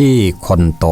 พี่คนโต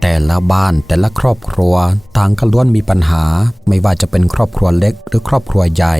แต่ละบ้านแต่ละครอบครัวต่างก็ล้วนมีปัญหาไม่ว่าจะเป็นครอบครัวเล็กหรือครอบครัวใหญ่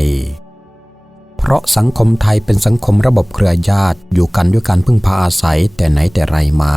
เพราะสังคมไทยเป็นสังคมระบบเครือญาติอยู่กันด้วยการพึ่งพาอาศัยแต่ไหนแต่ไรมา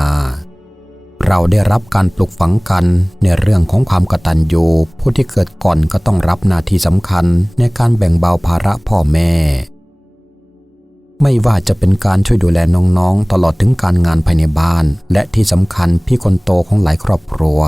เราได้รับการปลูกฝังกันในเรื่องของความกตัญญูผู้ที่เกิดก่อนก็ต้องรับหน้าที่สำคัญในการแบ่งเบาภาระพ่อแม่ ไม่ว่าจะเป็นการช่วยดูแลน้องๆ ตลอดถึงการงานภายในบ้าน และที่สำคัญพี่คนโตของหลายครอบครัว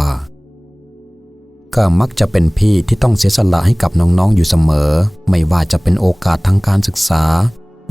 ก็มักจะเป็นพี่ที่ต้องเสียสละให้กับน้องๆอยู่เสมอ ไม่ว่าจะเป็นโอกาสทางการศึกษา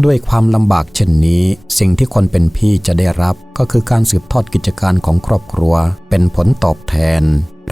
ด้วยความลำบากเช่นนี้ สิ่งที่คนเป็นพี่จะได้รับก็คือการสืบทอดกิจการของครอบครัว เป็นผลตอบแทน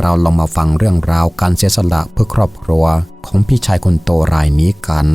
เราลองมาฟังเรื่องราวการเสียสละเพื่อครอบครัวของพี่ชายคนโตรายนี้กัน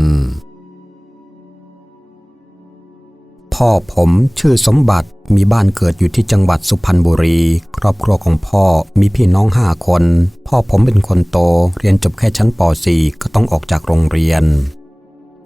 พ่อผมชื่อสมบัติมีบ้านเกิดอยู่ที่จังหวัดสุพรรณบุรี ครอบครัวของพ่อมีพี่น้องห้าคน พ่อผมเป็นคนโต เรียนจบแค่ชั้นป .4 ก็ต้องออกจากโรงเรียน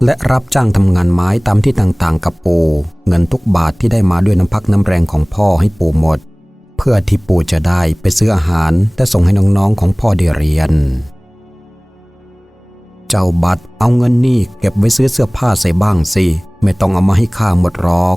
และรับจ้างทำงานไม้ตามที่ต่างๆ กับปู่ เงินทุกบาทที่ได้มาด้วยน้ำพักน้ำแรงของพ่อให้ปู่หมด เพื่อที่ปู่จะได้ไปซื้ออาหารและส่งให้น้องๆของพ่อได้เรียน เจ้าบัตรเอาเงินนี่เก็บไว้ซื้อเสื้อผ้าใส่บ้างสิ ไม่ต้องเอามาให้ข้าหมดหรอก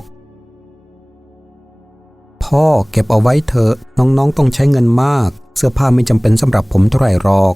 พ่อเก็บเอาไว้เถอะน้องๆต้องใช้เงินมาก เสื้อผ้าไม่จำเป็นสำหรับผมเท่าไหร่หรอก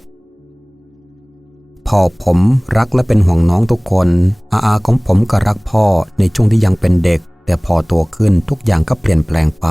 พ่อผมรักและเป็นห่วงน้องทุกคน อาอาของผมก็รักพ่อในช่วงที่ยังเป็นเด็ก แต่พอโตขึ้นทุกอย่างก็เปลี่ยนแปลงไป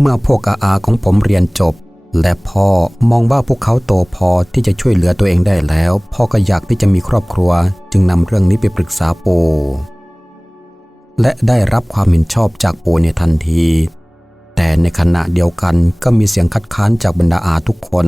เมื่อพวกอาอาของผมเรียนจบ และพ่อมองว่าพวกเขาโตพอที่จะช่วยเหลือตัวเองได้แล้ว พ่อก็อยากที่จะมีครอบครัว จึงนำเรื่องนี้ไปปรึกษาปู่และได้รับความเห็นชอบจากปู่ในทันที แต่ในขณะเดียวกันก็มีเสียงคัดค้านจากบรรดาอาทุกคน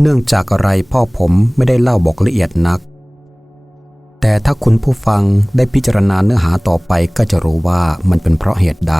เนื่องจากอะไรพ่อผมไม่ได้เล่าบอกละเอียดนัก แต่ถ้าคุณผู้ฟังได้พิจารณาเนื้อหาต่อไปก็จะรู้ว่ามันเป็นเพราะเหตุใด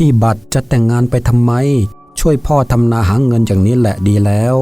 พี่บัตรจะแต่งงานไปทำไม ช่วยพ่อทำนาหาเงินอย่างนี้แหละดีแล้ว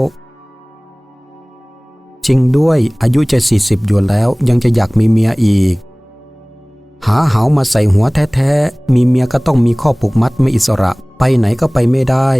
จริงด้วยอายุจะสี่สิบอยู่แล้วยังจะอยากมีเมียอีก หาเหามาใส่หัวแท้ๆ มีเมียก็ต้องมีข้อผูกมัดไม่อิสระไปไหนก็ไปไม่ได้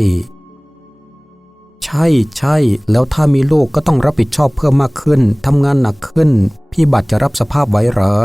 ใช่ใช่แล้วถ้ามีลูกก็ต้องรับผิดชอบเพิ่มมากขึ้นทำงานหนักขึ้น พี่บัตรจะรับสภาพไว้เหรอ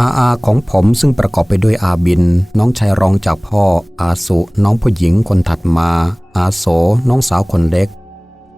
อาอาของผมซึ่งประกอบไปด้วยอาบิน น้องชายรองจากพ่อ อาสุน้องผู้หญิงคนถัดมา อาโสน้องสาวคนเล็ก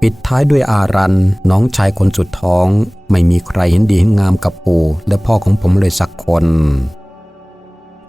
ปิดท้ายด้วยอารัน น้องชายคนสุดท้อง ไม่มีใครเห็นดีเห็นงามกับปู่และพ่อของผมเลยสักคน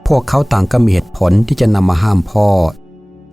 พวกเขาต่างก็มีเหตุผลที่จะนำมาห้ามพ่อ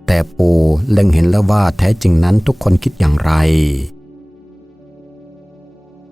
แต่ปู่เล็งเห็นแล้วว่าแท้จริงนั้นทุกคนคิดอย่างไร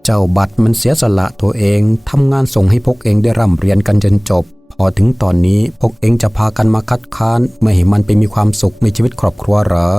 เจ้าบัตรมันเสียสละตัวเองทำงานส่งให้พวกเองได้ร่ำเรียนกันจนจบ พอถึงตอนนี้พวกเองจะพากันมาคัดค้านไม่ให้มันไปมีความสุขในชีวิตครอบครัวเหรอ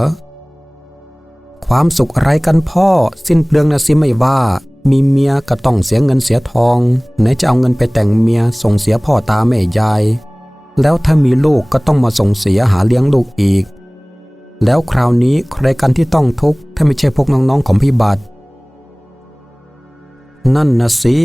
ความสุขอะไรกันพ่อ สิ้นเปลืองนะสิไม่ว่า มีเมียก็ต้องเสียเงินเสียทอง ไหนจะเอาเงินไปแต่งเมียส่งเสียพ่อตาแม่ยาย แล้วถ้ามีลูกก็ต้องมาส่งเสียหาเลี้ยงลูกอีก แล้วคราวนี้ใครกันที่ต้องทุกข์ถ้าไม่ใช่พวกน้องๆของพี่บัตร นั่นนะสิ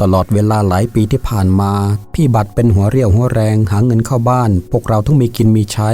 ตลอดเวลาหลายปีที่ผ่านมา พี่บัตรเป็นหัวเรี่ยวหัวแรงหาเงินเข้าบ้าน พวกเราต้องมีกินมีใช้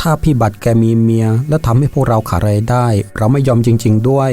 ถ้าพี่บัตรแกมีเมีย แล้วทำให้พวกเราขาดรายได้ เราไม่ยอมจริง ๆ ด้วย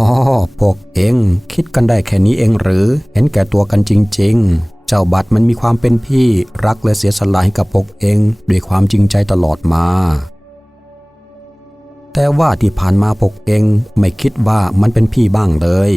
อ๋อพวกเองคิดกันได้แค่นี้เองหรือ เห็นแก่ตัวกันจริง ๆ เจ้าบัตรมันมีความเป็นพี่รักและเสียสละให้กับพวกเอง ด้วยความจริงใจตลอดมา แต่ว่าที่ผ่านมาพกเองไม่คิดว่ามันเป็นพี่บ้างเลย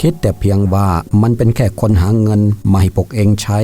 คิดแต่เพียงว่ามันเป็นแค่คนหาเงินมาให้พกเองใช้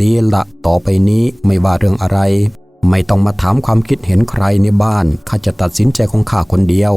ดีละต่อไปนี้ไม่ว่าเรื่องอะไร ไม่ต้องมาถามความคิดเห็นใครในบ้านข้าจะตัดสินใจของข้าคนเดียว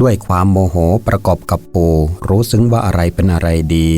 ด้วยความโมโหประกอบกับปู่รู้ซึ้งว่าอะไรเป็นอะไรดี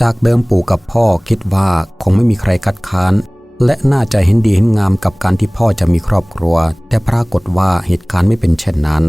จากเดิมปู่กับพ่อคิดว่าคงไม่มีใครคัดค้าน และน่าจะเห็นดีเห็นงามกับการที่พ่อจะมีครอบครัว แต่ปรากฏว่าเหตุการณ์ไม่เป็นเช่นนั้น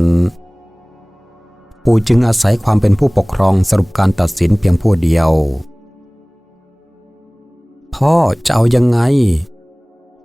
ปู่จึงอาศัยความเป็นผู้ปกครองสรุปการตัดสินเพียงผู้เดียว พ่อจะเอายังไง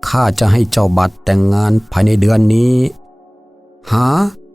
ข้าจะให้เจ้าบัตรแต่งงานภายในเดือนนี้ หา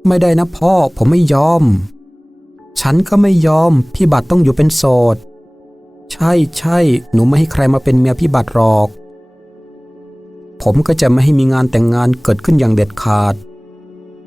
ไม่ได้นะพ่อผมไม่ยอม ฉันก็ไม่ยอม พี่บัตรต้องอยู่เป็นโสด ใช่ใช่หนูไม่ให้ใครมาเป็นเมียพี่บัตรหรอก ผมก็จะไม่ให้มีงานแต่งงานเกิดขึ้นอย่างเด็ดขาด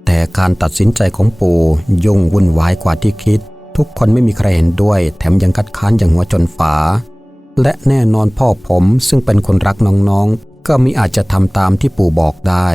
แต่การตัดสินใจของปู่ยุ่งวุ่นวายกว่าที่คิด ทุกคนไม่มีใครเห็นด้วย แถมยังคัดค้านอย่างหัวจนฝา และแน่นอนพ่อผมซึ่งเป็นคนรักน้องๆ ก็มิอาจจะทำตามที่ปู่บอกได้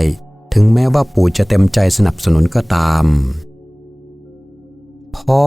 ถึงแม้ว่าปู่จะเต็มใจสนับสนุนก็ตาม พ่อ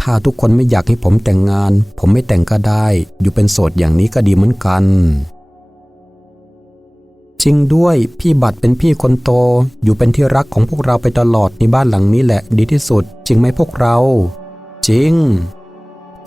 ถ้าทุกคนไม่อยากให้ผมแต่งงาน ผมไม่แต่งก็ได้ อยู่เป็นโสดอย่างนี้ก็ดีเหมือนกัน จริงด้วยพี่บัตรเป็นพี่คนโต อยู่เป็นที่รักของพวกเราไปตลอดในบ้านหลังนี้แหละดีที่สุด จริงไหมพวกเรา จริง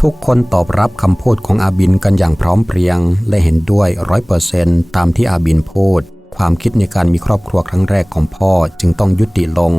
ทุกคนตอบรับคำพูดของอาบินกันอย่างพร้อมเพรียง และเห็นด้วยร้อยเปอร์เซนตามที่อาบินพูด ความคิดในการมีครอบครัวครั้งแรกของพ่อจึงต้องยุติลง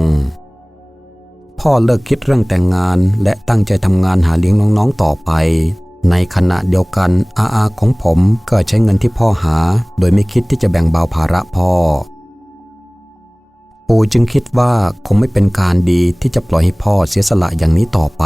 พ่อเลิกคิดเรื่องแต่งงานและตั้งใจทำงานหาเลี้ยงน้องๆต่อไป ในขณะเดียวกันอาอาของผมก็ใช้เงินที่พ่อหา โดยไม่คิดที่จะแบ่งเบาภาระพ่อ ปู่จึงคิดว่าคงไม่เป็นการดีที่จะปล่อยให้พ่อเสียสละอย่างนี้ต่อไป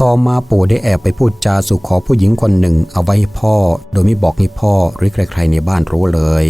ต่อมาปู่ได้แอบไปพูดจาสู่ขอผู้หญิงคนหนึ่งเอาไว้ให้พ่อ โดยไม่บอกให้พ่อหรือใคร ๆ ในบ้านรู้เลย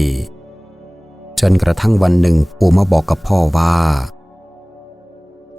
จนกระทั่งวันหนึ่งปู่มาบอกกับพ่อว่า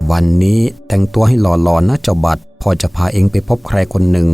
วันนี้แต่งตัวให้หล่อๆนะเจ้าบัตรพ่อจะพาเองไปพบใครคนหนึ่ง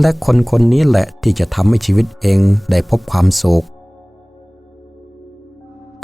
และคนคนนี้แหละที่จะทำให้ชีวิตเองได้พบความสุข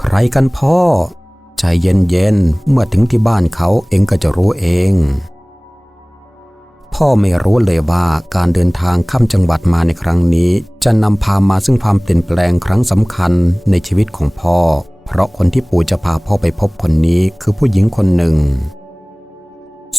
ใครกันพ่อ ใจเย็นๆ เมื่อถึงที่บ้านเขาเองก็จะรู้เอง พ่อไม่รู้เลยว่าการเดินทางข้ามจังหวัดมาในครั้งนี้ จะนำพามาซึ่งความเปลี่ยนแปลงครั้งสำคัญในชีวิตของพ่อ เพราะคนที่ปู่จะพาพ่อไปพบคนนี้คือผู้หญิงคนหนึ่ง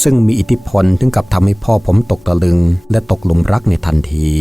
ซึ่งมีอิทธิพลถึงกับทำให้พ่อผมตกตะลึง และตกหลุมรักในทันที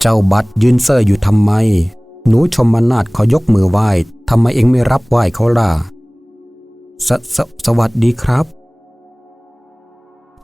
เจ้าบัตรยืนเซอร์อยู่ทำไม หนูชมมานาดเขายกมือไหว้ทำไมเองไม่รับไหว้เขาล่ะสสสวัสดีครับ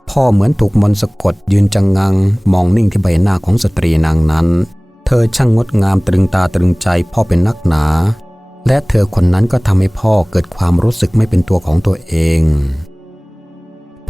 พ่อเหมือนถูกมนสะกดยืนจังงัง มองนิ่งที่ใบหน้าของสตรีนางนั้น ธอช่างงดงามตรึงตาตรึงใจพ่อเป็นนักหนา และเธอคนนั้นก็ทำให้พ่อเกิดความรู้สึกไม่เป็นตัวของตัวเอง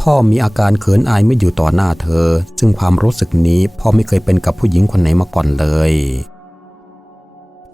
พ่อมีอาการเขินอายไม่อยู่ต่อหน้าเธอ ซึ่งความรู้สึกนี้พ่อไม่เคยเป็นกับผู้หญิงคนไหนมาก่อนเลย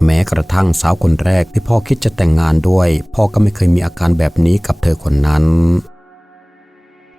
แม้กระทั่งสาวคนแรกที่พ่อคิดจะแต่งงานด้วย พ่อก็ไม่เคยมีอาการแบบนี้กับเธอคนนั้น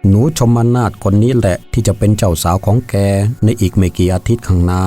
หนูชมมานาดคนนี้แหละที่จะเป็นเจ้าสาวของแกในอีกไม่กี่อาทิตย์ข้างหน้า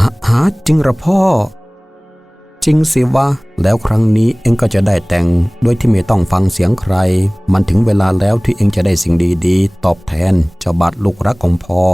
ฮะฮะจริงหรอพ่อ จริงสิวะ แล้วครั้งนี้เองก็จะได้แต่งโดยที่ไม่ต้องฟังเสียงใคร มันถึงเวลาแล้วที่เองจะได้สิ่งดีๆ ตอบแทนเจ้าบัตรลูกรักของพ่อ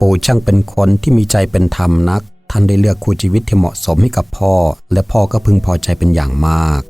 ปู่ช่างเป็นคนที่มีใจเป็นธรรมนัก ท่านได้เลือกคู่ชีวิตที่เหมาะสมให้กับพ่อ และพ่อก็พึงพอใจเป็นอย่างมาก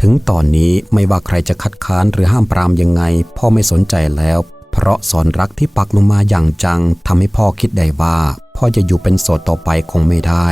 ถึงตอนนี้ไม่ว่าใครจะคัดค้านหรือห้ามปรามยังไง พ่อไม่สนใจแล้ว เพราะสอนรักที่ปักลงมาอย่างจังทำให้พ่อคิดได้ว่า พ่อจะอยู่เป็นโสดต่อไปคงไม่ได้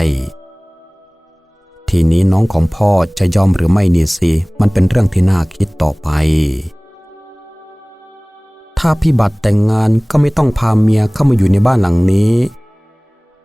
ทีนี้น้องของพ่อจะยอมหรือไม่นี่สิ มันเป็นเรื่องที่น่าคิดต่อไป ถ้าพี่บัตรแต่งงานก็ไม่ต้องพาเมียเข้ามาอยู่ในบ้านหลังนี้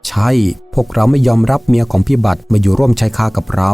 ใช่ พวกเราไม่ยอมรับเมียของพี่บัตรมาอยู่ร่วมชายคากับเรา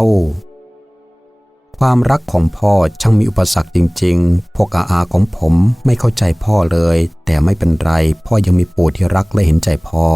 ความรักของพ่อช่างมีอุปสรรคจริง ๆ พวกอาอาของผมไม่เข้าใจพ่อเลย แต่ไม่เป็นไร พ่อยังมีปู่ที่รักและเห็นใจพ่อ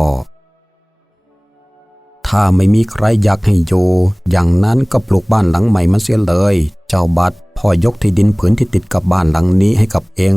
ถ้าไม่มีใครอยากให้อยู่อย่างนั้นก็ปลูกบ้านหลังใหม่มาเสียเลย เจ้าบัตรพ่อยกที่ดินผืนที่ติดกับบ้านหลังนี้ให้กับเอง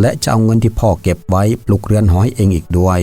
และจะเอาเงินที่พ่อเก็บไว้ปลูกเรือนหอให้เองอีกด้วย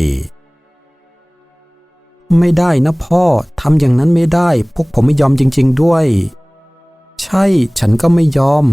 ไม่ได้นะพ่อทำอย่างนั้นไม่ได้ พวกผมไม่ยอมจริง ๆ ด้วย ใช่ ฉันก็ไม่ยอม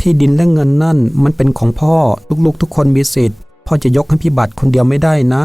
ที่ดินและเงินนั่นมันเป็นของพ่อ ลูกๆทุกคนมีสิทธิ์ พ่อจะยกให้พี่บัตรคนเดียวไม่ได้นะ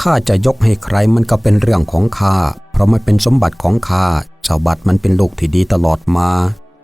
ข้าจะยกให้ใครมันก็เป็นเรื่องของข้า เพราะมันเป็นสมบัติของข้าเจ้าบัตรมันเป็นลูกที่ดีตลอดมา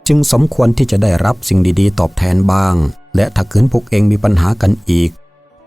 จึงสมควรที่จะได้รับสิ่งดีๆ ตอบแทนบ้าง และถ้าขืนพวกเองมีปัญหากันอีก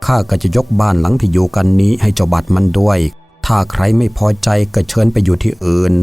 ข้าก็จะยกบ้านหลังที่อยู่กันนี้ให้เจ้าบัตรมันด้วย ถ้าใครไม่พอใจก็เชิญไปอยู่ที่อื่น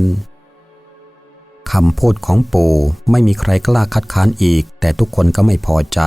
คำพูดของปู่ไม่มีใครกล้าคัดค้านอีก แต่ทุกคนก็ไม่พอใจ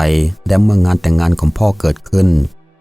และเมื่องานแต่งงานของพ่อเกิดขึ้น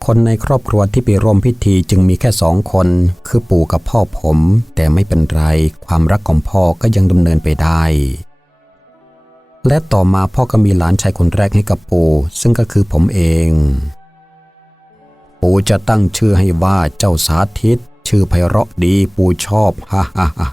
คนในครอบครัวที่ไปร่วมพิธีจึงมีแค่สองคน คือปู่กับพ่อผม แต่ไม่เป็นไร ความรักของพ่อก็ยังดำเนินไปได้ และต่อมาพ่อก็มีหลานชายคนแรกให้กับปู่ ซึ่งก็คือผมเอง ปู่จะตั้งชื่อให้ว่าเจ้าสาธิต ชื่อไพเราะดี ปู่ชอบฮ่าฮ่าฮ่า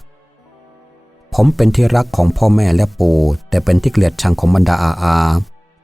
ผมเป็นที่รักของพ่อแม่และปู่แต่เป็นที่เกลียดชังของบรรดาอาอา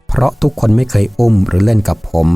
เพราะทุกคนไม่เคยอุ้มหรือเล่นกับผม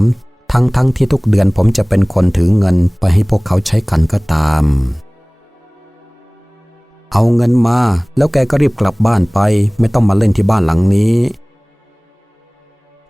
ทั้งทั้งที่ทุกเดือนผมจะเป็นคนถือเงินไปให้พวกเขาใช้กันก็ตาม เอาเงินมา แล้วแกก็รีบกลับบ้านไป ไม่ต้องมาเล่นที่บ้านหลังนี้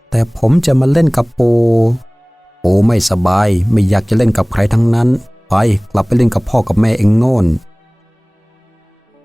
แต่ผมจะมาเล่นกับปูปูไม่สบาย ไม่อยากจะเล่นกับใครทั้งนั้น ไปกลับไปเล่นกับพ่อกับแม่เองโน่น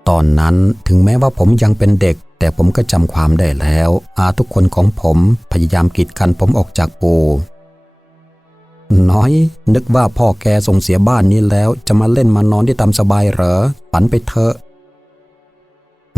ตอนนั้นถึงแม้ว่าผมยังเป็นเด็ก แต่ผมก็จำความได้แล้ว อาทุกคนของผมพยายามกีดกันผมออกจากปูน้อย นึกว่าพ่อแกส่งเสียบ้านนี้แล้วจะมาเล่นมานอนได้ตามสบายเหรอฝันไปเถอะ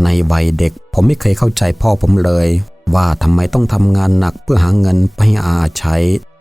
ในวัยเด็กผมไม่เคยเข้าใจพ่อผมเลย ว่าทำไมต้องทำงานหนักเพื่อหาเงินไปให้อาใช้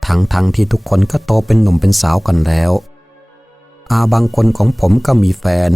ทั้งทั้งที่ทุกคนก็โตเป็นหนุ่มเป็นสาวกันแล้ว อาบางคนของผมก็มีแฟน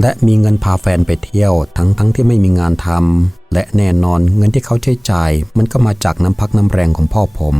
และมีเงินพาแฟนไปเที่ยว ทั้งทั้งที่ไม่มีงานทำและแน่นอนเงินที่เขาใช้จ่าย มันก็มาจากน้ำพักน้ำแรงของพ่อผม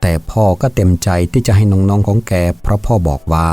แต่พ่อก็เต็มใจที่จะให้น้องๆของแก เพราะพ่อบอกว่า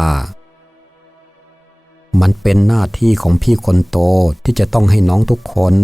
มันเป็นหน้าที่ของพี่คนโตที่จะต้องให้น้องทุกคน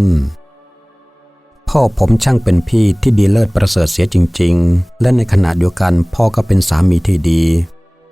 พ่อผมช่างเป็นพี่ที่ดีเลิศประเสริฐเสียจริง ๆ และในขณะเดียวกันพ่อก็เป็นสามีที่ดี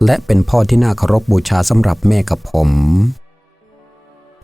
และเป็นพ่อที่น่าเคารพบูชาสำหรับแม่กับผม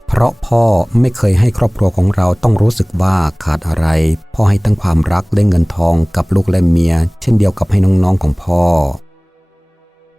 เพราะพ่อไม่เคยให้ครอบครัวของเราต้องรู้สึกว่าขาดอะไร พ่อให้ทั้งความรักและเงินทองกับลูกและเมีย เช่นเดียวกับให้น้องๆของพ่อ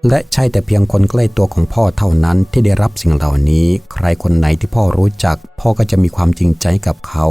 และใช่แต่เพียงคนใกล้ตัวของพ่อเท่านั้นที่ได้รับสิ่งเหล่านี้ ใครคนไหนที่พ่อรู้จัก พ่อก็จะมีความจริงใจกับเขา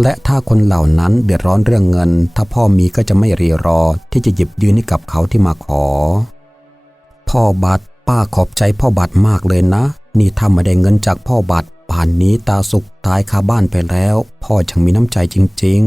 และถ้าคนเหล่านั้นเดือดร้อนเรื่องเงิน ถ้าพ่อมีก็จะไม่รีรอที่จะหยิบยืนให้กับเขาที่มาขอ พ่อบัตรป้าขอบใจพ่อบัตรมากเลยนะ นี่ถ้าไม่ได้เงินจากพ่อบัตรป่านนี้ตาสุกตายคาบ้านไปแล้ว พ่อช่างมีน้ำใจจริง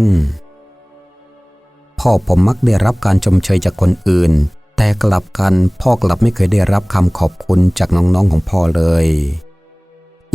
ๆ พ่อผมมักได้รับการชมเชยจากคนอื่น แต่กลับกันพ่อกลับไม่เคยได้รับคำขอบคุณจากน้องๆของพ่อเลย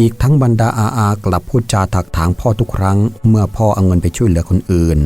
อีกทั้งบรรดาอาอากลับพูดจาถักถางพ่อทุกครั้ง เมื่อพ่อเอาเงินไปช่วยเหลือคนอื่น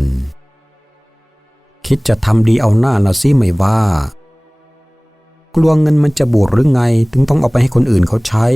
คิดจะทำดีเอาหน้าละสิไม่ว่า กลัวเงินมันจะบูดหรือไง ถึงต้องเอาไปให้คนอื่นเขาใช้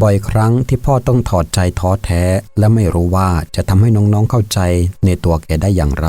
บ่อยครั้งที่พ่อต้องถอดใจท้อแท้ และไม่รู้ว่าจะทำให้น้องๆเข้าใจในตัวแกได้อย่างไร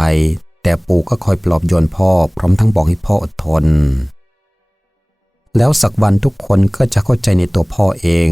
แต่ปู่ก็คอยปลอบโยนพ่อพร้อมทั้งบอกให้พ่ออดทน แล้วสักวันทุกคนก็จะเข้าใจในตัวพ่อเอง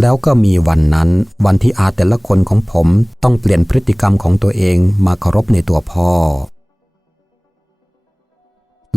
แล้วก็มีวันนั้น วันที่อาแต่ละคนของผมต้องเปลี่ยนพฤติกรรมของตัวเองมาเคารพในตัวพ่อ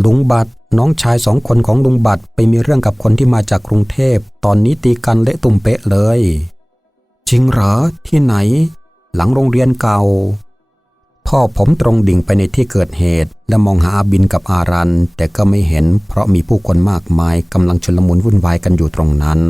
ลุงบัตรน้องชายสองคนของลุงบัตรไปมีเรื่องกับคนที่มาจากกรุงเทพ ตอนนี้ตีกันเละตุ่มเป๊ะเลย จริงเหรอ ที่ไหน หลังโรงเรียนเก่า พ่อผมตรงดิ่งไปในที่เกิดเหตุ และมองหาอาบินกับอารัน แต่ก็ไม่เห็น เพราะมีผู้คนมากมายกำลังชลมุนวุ่นวายกันอยู่ตรงนั้น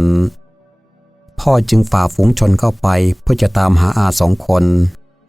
พ่อจึงฝ่าฝูงชนเข้าไปเพื่อจะตามหาอาสองคน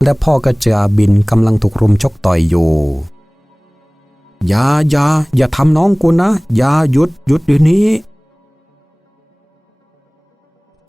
และพ่อก็เจออาบินกำลังถูกรุมชกต่อยอยู่ อย่าอย่าอย่าทำน้องกูนะ อย่าหยุดหยุดเดี๋ยวนี้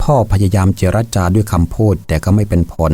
พ่อพยายามเจรจาด้วยคำพูดแต่ก็ไม่เป็นผล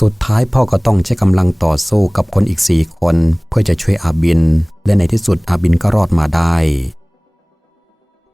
สุดท้ายพ่อก็ต้องใช้กำลังต่อสู้กับคนอีกสี่คน เพื่อจะช่วยอาบิน และในที่สุดอาบินก็รอดมาได้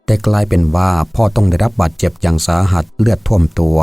แต่กลายเป็นว่าพ่อต้องได้รับบาดเจ็บอย่างสาหัสเลือดท่วมตัว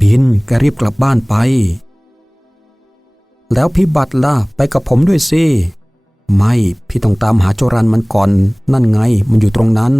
บินก็รีบกลับบ้านไป แล้วพี่บัตรล่ะไปกับผมด้วยสิไม่พี่ต้องตามหาโจรันมันก่อน นั่นไงมันอยู่ตรงนั้น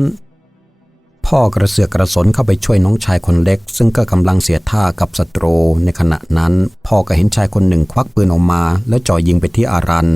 พ่อกระเสือกกระสนเข้าไปช่วยน้องชายคนเล็ก ซึ่งก็กำลังเสียท่ากับศัตรูในขณะนั้น พ่อก็เห็นชายคนหนึ่งควักปืนออกมา แล้วจ่อยิงไปที่อารัน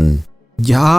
ยา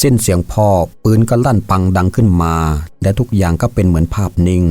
สิ้นเสียงพ่อปืนก็ลั่นปังดังขึ้นมา และทุกอย่างก็เป็นเหมือนภาพนิ่ง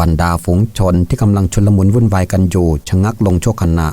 บรรดาฝูงชนที่กำลังชนลมุนวุ่นวายกันอยู่ชะงักลงชั่วขณะ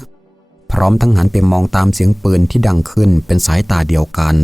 พร้อมทั้งหันไปมองตามเสียงปืนที่ดังขึ้นเป็นสายตาเดียวกัน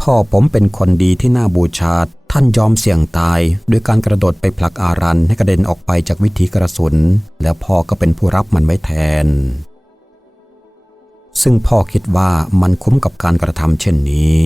พ่อผมเป็นคนดีที่น่าบูชา ท่านยอมเสี่ยงตายด้วยการกระโดดไปผลักอารันให้กระเด็นออกไปจากวิถีกระสุน แล้วพ่อก็เป็นผู้รับมันไว้แทน ซึ่งพ่อคิดว่ามันคุ้มกับการกระทำเช่นนี้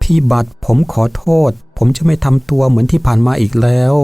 พี่บัตรผมขอโทษ ผมจะไม่ทำตัวเหมือนที่ผ่านมาอีกแล้ว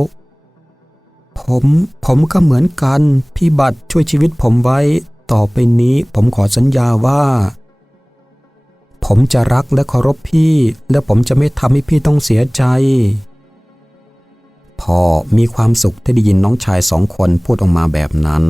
ผม ผมก็เหมือนกัน พี่บัตรช่วยชีวิตผมไว้ ต่อไปนี้ผมขอสัญญาว่า ผมจะรักและเคารพพี่ และผมจะไม่ทำให้พี่ต้องเสียใจ พ่อมีความสุขที่ได้ยินน้องชายสองคนพูดออกมาแบบนั้น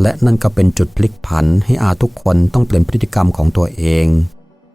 และนั่นก็เป็นจุดพลิกผันให้อาทุกคนต้องเปลี่ยนพฤติกรรมของตัวเอง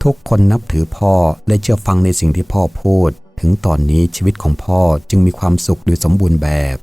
ทุกคนนับถือพ่อและเชื่อฟังในสิ่งที่พ่อพูด ถึงตอนนี้ชีวิตของพ่อจึงมีความสุขโดยสมบูรณ์แบบ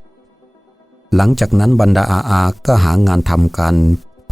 หลังจากนั้นบรรดาอาอาก็หางานทำกัน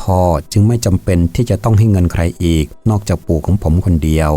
พ่อจึงไม่จำเป็นที่จะต้องให้เงินใครอีก นอกจากปู่ของผมคนเดียว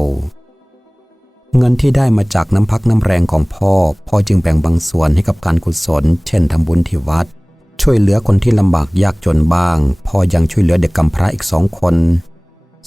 เงินที่ได้มาจากน้ำพักน้ำแรงของพ่อ พ่อจึงแบ่งบางส่วนให้กับการกุศล เช่นทำบุญที่วัด ช่วยเหลือคนที่ลำบากยากจนบ้าง พ่อยังช่วยเหลือเด็กกำพร้าอีกสองคน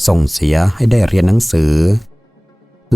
ส่งเสียให้ได้เรียนหนังสือ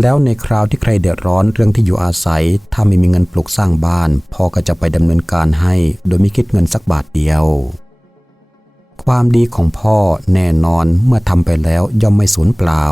แล้วในคราวที่ใครเดือดร้อนเรื่องที่อยู่อาศัย ถ้าไม่มีเงินปลูกสร้างบ้าน พ่อก็จะไปดำเนินการให้ โดยไม่คิดเงินสักบาทเดียว ความดีของพ่อแน่นอนเมื่อทำไปแล้วย่อมไม่สูญเปล่า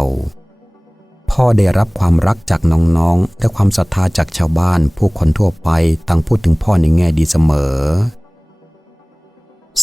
พ่อได้รับความรักจากน้องๆ และความศรัทธาจากชาวบ้าน ผู้คนทั่วไปต่างพูดถึงพ่อในแง่ดีเสมอ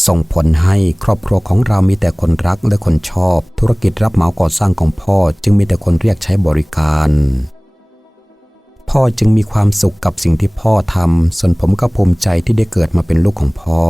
ส่งผลให้ครอบครัวของเรามีแต่คนรักและคนชอบ ธุรกิจรับเหมาก่อสร้างของพ่อจึงมีแต่คนเรียกใช้บริการ พ่อจึงมีความสุขกับสิ่งที่พ่อทำส่วนผมก็ภูมิใจที่ได้เกิดมาเป็นลูกของพ่อ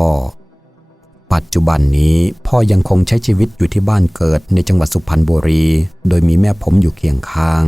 ปัจจุบันนี้พ่อยังคงใช้ชีวิตอยู่ที่บ้านเกิดในจังหวัดสุพรรณบุรี โดยมีแม่ผมอยู่เคียงข้าง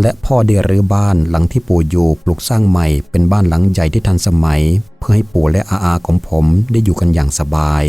และพ่อได้รื้อบ้านหลังที่ปู่อยู่ปลูกสร้างใหม่เป็นบ้านหลังใหญ่ที่ทันสมัย เพื่อให้ปู่และอาอาของผมได้อยู่กันอย่างสบาย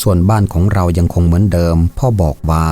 ส่วนบ้านของเรายังคงเหมือนเดิม พ่อบอกว่า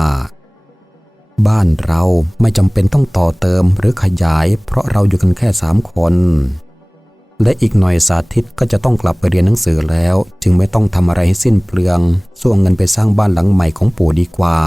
บ้านเราไม่จำเป็นต้องต่อเติมหรือขยาย เพราะเราอยู่กันแค่สามคน และอีกหน่อยสาธิตก็จะต้องกลับไปเรียนหนังสือแล้ว จึงไม่ต้องทำอะไรให้สิ้นเปลืองส่วงเงินไปสร้างบ้านหลังใหม่ของปู่ดีกว่า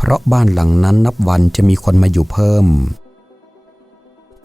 เพราะบ้านหลังนั้นนับวันจะมีคนมาอยู่เพิ่ม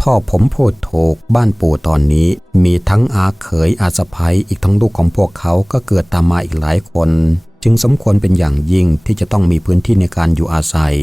พ่อผมพูดถูกบ้านปู่ตอนนี้มีทั้งอาเขยอาสะพ้ยอีกทั้งลูกของพวกเขาก็เกิดตามมาอีกหลายคน จึงสมควรเป็นอย่างยิ่งที่จะต้องมีพื้นที่ในการอยู่อาศัย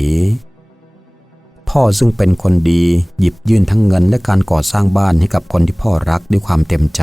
พ่อซึ่งเป็นคนดีหยิบยื่นทั้งเงินและการก่อสร้างบ้านให้กับคนที่พ่อรักด้วยความเต็มใจ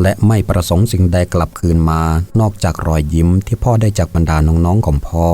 และไม่ประสงค์สิ่งใดกลับคืนมานอกจากรอยยิ้มที่พ่อได้จากบรรดาน้องๆของพ่อ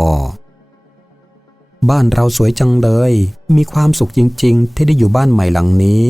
บ้านเราสวยจังเลย มีความสุขจริง ๆ ที่ได้อยู่บ้านใหม่หลังนี้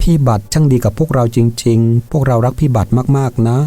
พี่บัตรช่างดีกับพวกเราจริง ๆ พวกเรารักพี่บัตรมากๆนะ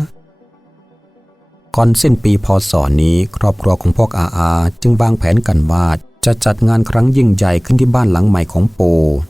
ก่อนสิ้นปีพศนี้ ครอบครัวของพวกอาอาจึงวางแผนกันว่าจะจัดงานครั้งยิ่งใหญ่ขึ้นที่บ้านหลังใหม่ของโป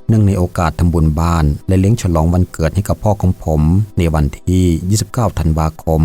เนื่องในโอกาสทำบุญบ้าน และเลี้ยงฉลองวันเกิดให้กับพ่อของผม ในวันที่ 29 ธันวาคม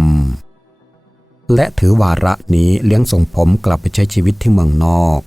และถือวาระนี้เลี้ยงส่งผมกลับไปใช้ชีวิตที่เมืองนอก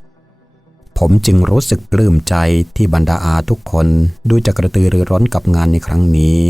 ผมจึงรู้สึกปลื้มใจที่บรรดาอาทุกคนดูจะกระตือรือร้นกับงานในครั้งนี้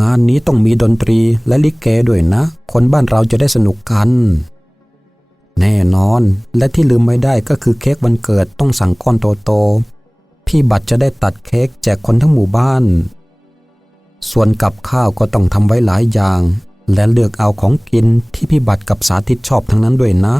งานนี้ต้องมีดนตรีและลิเกด้วยนะ คนบ้านเราจะได้สนุกกัน แน่นอนและที่ลืมไม่ได้ก็คือเค้กวันเกิดต้องสั่งก้อนโตๆพี่บัตรจะได้ตัดเค้กแจกคนทั้งหมู่บ้าน ส่วนกับข้าวก็ต้องทำไว้หลายอย่าง และเลือกเอาของกินที่พี่บัตรกับสาธิตชอบทั้งนั้นด้วยนะ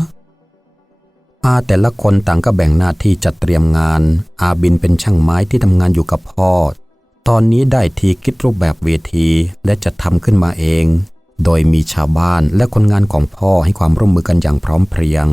าแต่ละคนต่างก็แบ่งหน้าที่จัดเตรียมงาน อาบินเป็นช่างไม้ที่ทำงานอยู่กับพ่อ ตอนนี้ได้ทีคิดรูปแบบเวทีและจะทำขึ้นมาเอง โดยมีชาวบ้านและคนงานของพ่อให้ความร่วมมือกันอย่างพร้อมเพรียง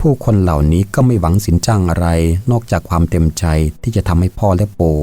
ผู้คนเหล่านี้ก็ไม่หวังสินจ้างอะไร นอกจากความเต็มใจที่จะทำให้พ่อและปู่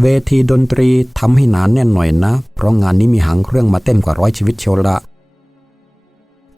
เวทีดนตรีทำให้นานแน่นหน่อยนะ เพราะงานนี้มีหางเครื่องมาเต้นกว่าร้อยชีวิตเชียวละ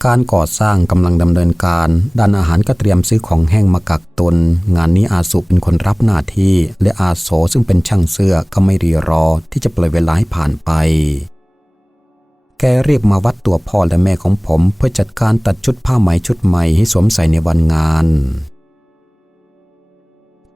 การก่อสร้างกำลังดำเนินการ ด้านอาหารก็เตรียมซื้อของแห้งมากักตน งานนี้อาสุเป็นคนรับหน้าที่ และอาโสซึ่งเป็นช่างเสื้อก็ไม่รีรอที่จะปล่อยเวลาให้ผ่านไป แกเรียกมาวัดตัวพ่อและแม่ของผม เพื่อจัดการตัดชุดผ้าไหมชุดใหม่ให้สวมใส่ในวันงาน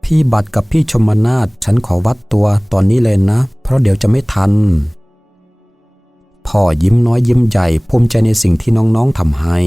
พี่บัตรกับพี่ชมนาฏฉันขอวัดตัวตอนนี้เลยนะ เพราะเดี๋ยวจะไม่ทัน พ่อยิ้มน้อยยิ้มใหญ่ภูมิใจในสิ่งที่น้องๆทำให้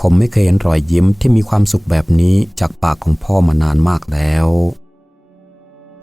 ผมไม่เคยเห็นรอยยิ้มที่มีความสุขแบบนี้จากปากของพ่อมานานมากแล้ว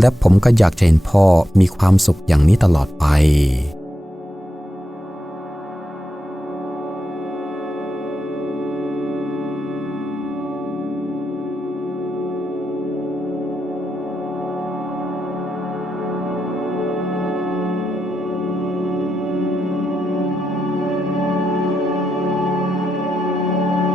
และผมก็อยากจะเห็นพ่อมีความสุขอย่างนี้ตลอดไป